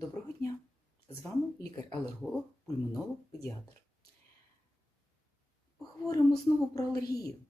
Доброго дня! З вами лікар-алерголог, пульмонолог, педіатр. Поговоримо знову про алергію.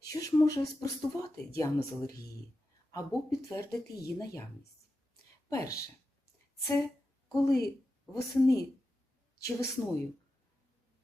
Що ж може спростувати діагноз алергії або підтвердити її наявність? Перше, це коли восени чи весною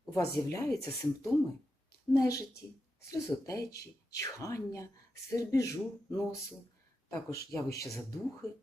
у вас з'являються симптоми нежиті, сльозотечі, чхання, свербіжу носу, також явища задухи,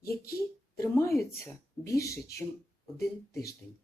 які тримаються більше, ніж один тиждень.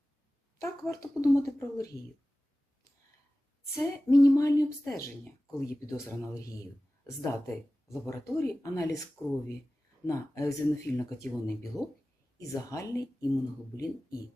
Так варто подумати про алергію. Це мінімальні обстеження, коли є підозра на алергію, здати в лабораторії аналіз крові на еозинофільно-катіонний білок і загальний імуноглобулін І.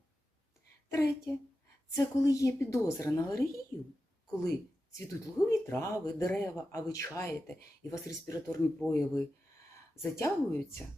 Третє це коли є підозра на алергію, коли цвітуть лугові трави, дерева, а ви чхаєте, і у вас респіраторні прояви затягуються,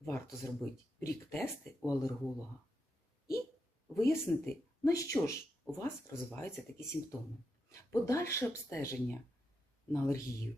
варто зробити прік-тести у алерголога і вияснити, на що ж у вас розвиваються такі симптоми. Подальше обстеження на алергію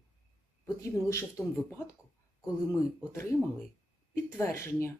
потрібно лише в тому випадку, коли ми отримали підтвердження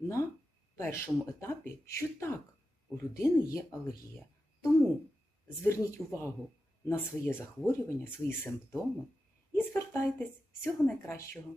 на першому етапі, що так, у людини є алергія. Тому зверніть увагу на своє захворювання, свої симптоми і звертайтесь всього найкращого.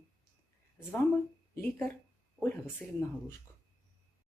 З вами лікар Ольга Васильівна Галушко.